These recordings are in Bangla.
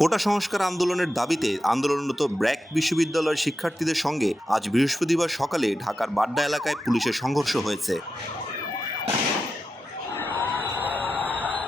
কোটা সংস্কার আন্দোলনের দাবিতে আন্দোলনরত ব্র্যাক বিশ্ববিদ্যালয়ের শিক্ষার্থীদের সঙ্গে আজ বৃহস্পতিবার সকালে ঢাকার বাড্ডা এলাকায় পুলিশের সংঘর্ষ হয়েছে।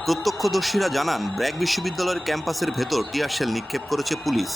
প্রত্যক্ষদর্শীরা জানান, ব্র্যাক বিশ্ববিদ্যালয়ের ক্যাম্পাসের ভেতর টিয়ারশেল নিক্ষেপ করেছে পুলিশ।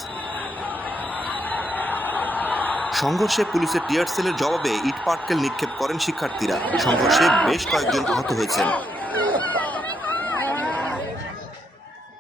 সংঘর্ষে পুলিশের টিয়ার সেলের জবাবে ইট পাটকেল নিক্ষেপ করেন শিক্ষার্থীরা। সংঘর্ষে বেশ কয়েকজন আহত হয়েছেন।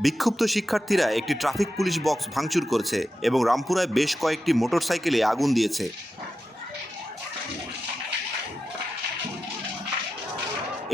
বিক্ষুব্ধ শিক্ষার্থীরা একটি ট্রাফিক পুলিশ বক্স ভাঙচুর করেছে এবং রামপুরায় বেশ কয়েকটি মোটরসাইকেলে আগুন দিয়েছে।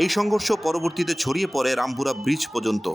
এই সংঘর্ষ পরবর্তীতে ছড়িয়ে পড়ে রামপুরা ব্রিজ পর্যন্ত।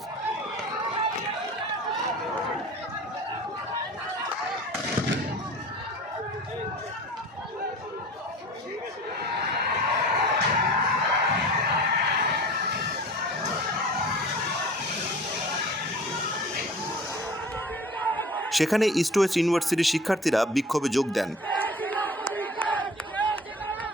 সেখানে ইস্ট ওয়েস্ট ইউনিভার্সিটির শিক্ষার্থীরা বিক্ষোভে যোগ দেন।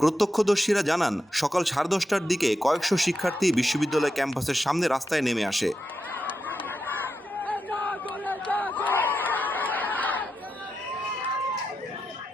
প্রত্যক্ষদর্শীরা জানান, সকাল সাড়ে দশটার দিকে কয়েকশো শিক্ষার্থী বিশ্ববিদ্যালয় ক্যাম্পাসের সামনে রাস্তায় নেমে আসে।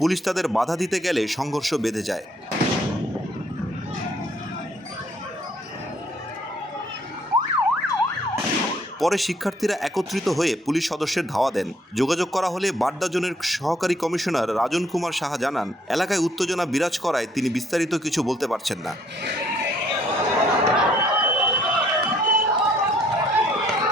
পুলিশ তাদের বাধা দিতে গেলে সংঘর্ষ বেঁধে যায়। পরে শিক্ষার্থীরা একত্রিত হয়ে পুলিশ সদস্যের ধাওয়া দেন। যোগাযোগ করা হলে বাড্ডা জোনের সহকারী কমিশনার রাজন কুমার সাহা জানান, এলাকায় উত্তেজনা বিরাজ করায় তিনি বিস্তারিত কিছু বলতে পারছেন না।